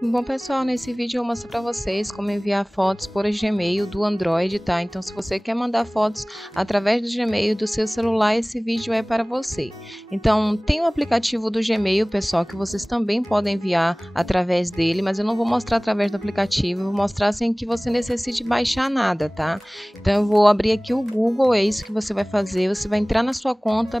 Bom pessoal, nesse vídeo eu vou mostrar para vocês como enviar fotos por Gmail do Android, tá? Então se você quer mandar fotos através do Gmail do seu celular, esse vídeo é para você. Então tem o um aplicativo do Gmail, pessoal, que vocês também podem enviar através dele, mas eu não vou mostrar através do aplicativo, vou mostrar sem que você necessite baixar nada, tá? Então eu vou abrir aqui o Google, é isso que você vai fazer, você vai entrar na sua conta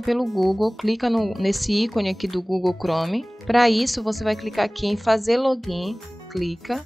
pelo Google, clica no, nesse ícone aqui do Google Chrome, para isso, você vai clicar aqui em fazer login, clica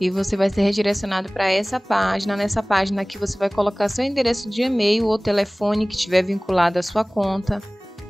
e você vai ser redirecionado para essa página. Nessa página aqui você vai colocar seu endereço de e-mail ou telefone que estiver vinculado à sua conta.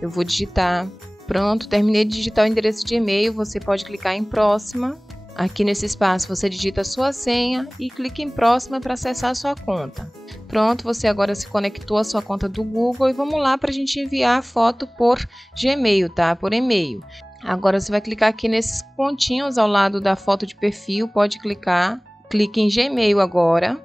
Eu vou digitar. Pronto, terminei de digitar o endereço de e-mail, você pode clicar em próxima. Aqui nesse espaço você digita a sua senha e clica em próxima para acessar a sua conta. Pronto, você agora se conectou à sua conta do Google e vamos lá para a gente enviar a foto por Gmail, tá? Por e-mail. Agora você vai clicar aqui nesses pontinhos ao lado da foto de perfil, pode clicar. Clique em Gmail agora.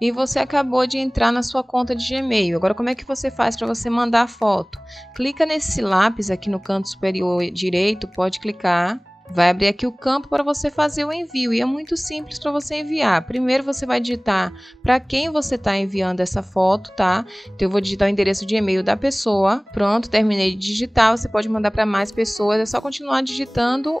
E você acabou de entrar na sua conta de Gmail. Agora, como é que você faz para você mandar a foto? Clica nesse lápis aqui no canto superior direito, pode clicar vai abrir aqui o campo para você fazer o envio e é muito simples para você enviar. Primeiro você vai digitar para quem você está enviando essa foto, tá? Então eu vou digitar o endereço de e-mail da pessoa. Pronto, terminei de digitar. Você pode mandar para mais pessoas. É só continuar digitando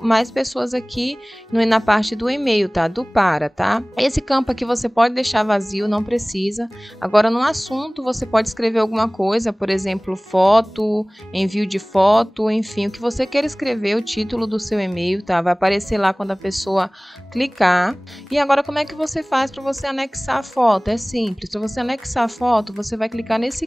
mais pessoas aqui na parte do e-mail, tá? Do para, tá? Esse campo aqui você pode deixar vazio, não precisa. Agora no assunto você pode escrever alguma coisa, por exemplo, foto, envio de foto, enfim, o que você quer escrever, o título do seu e-mail e-mail, tá? Vai aparecer lá quando a pessoa clicar. E agora como é que você faz para você anexar a foto? É simples. Para você anexar a foto, você vai clicar nesse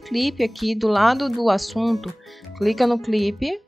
clipe aqui do lado do assunto. Clica no clipe.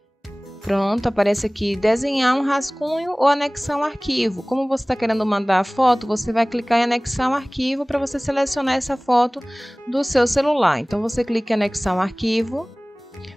Pronto, aparece aqui desenhar um rascunho ou anexar um arquivo. Como você está querendo mandar a foto, você vai clicar em anexar um arquivo para você selecionar essa foto do seu celular. Então você clica em anexar um arquivo.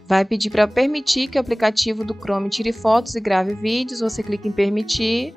Vai pedir para permitir que o aplicativo do Chrome tire fotos e grave vídeos. Você clica em permitir.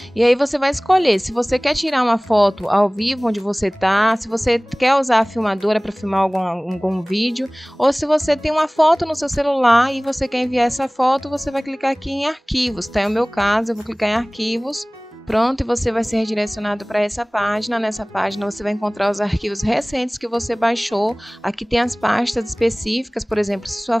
E aí você vai escolher se você quer tirar uma foto ao vivo onde você está, se você quer usar a filmadora para filmar algum, algum vídeo, ou se você tem uma foto no seu celular e você quer enviar essa foto, você vai clicar aqui em arquivos, tá? É o meu caso, eu vou clicar em arquivos Pronto, e você vai ser redirecionado para essa página. Nessa página você vai encontrar os arquivos recentes que você baixou. Aqui tem as pastas específicas, por exemplo, se sua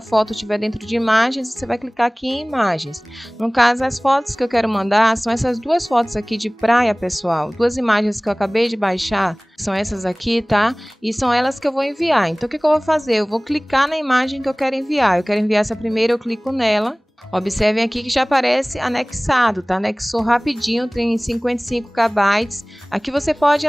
foto estiver dentro de imagens, você vai clicar aqui em imagens. No caso, as fotos que eu quero mandar são essas duas fotos aqui de praia, pessoal. Duas imagens que eu acabei de baixar, são essas aqui, tá? E são elas que eu vou enviar. Então, o que, que eu vou fazer? Eu vou clicar na imagem que eu quero enviar. Eu quero enviar essa primeira, eu clico nela. Observem aqui que já aparece anexado, tá? Anexou rapidinho, tem 55 KB. Aqui você pode ir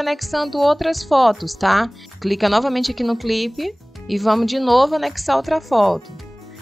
anexando outras fotos, tá? Clica novamente aqui no clipe e vamos de novo anexar outra foto.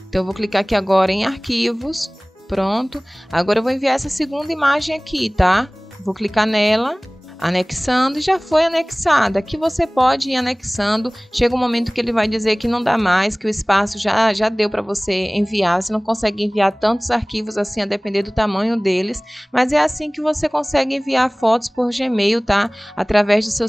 Então eu vou clicar aqui agora em arquivos, pronto. Agora eu vou enviar essa segunda imagem aqui, tá? Vou clicar nela anexando já foi anexada. Aqui você pode ir anexando. Chega um momento que ele vai dizer que não dá mais, que o espaço já, já deu para você enviar. Você não consegue enviar tantos arquivos assim, a depender do tamanho deles. Mas é assim que você consegue enviar fotos por Gmail, tá? Através do seu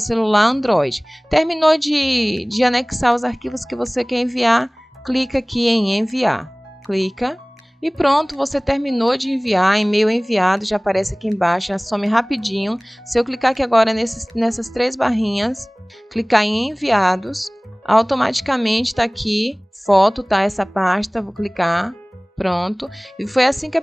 celular Android. Terminou de, de anexar os arquivos que você quer enviar, clica aqui em enviar. Clica e pronto, você terminou de enviar, e-mail enviado, já aparece aqui embaixo, some rapidinho. Se eu clicar aqui agora nesses, nessas três barrinhas, clicar em enviados, automaticamente está aqui, foto, tá? Essa pasta, vou clicar, pronto. E foi assim que a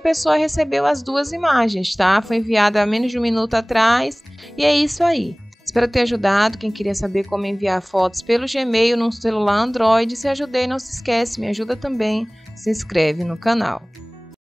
pessoa recebeu as duas imagens, tá? Foi enviada há menos de um minuto atrás, e é isso aí. Espero ter ajudado quem queria saber como enviar fotos pelo Gmail num celular Android. Se ajudei, não se esquece, me ajuda também, se inscreve no canal.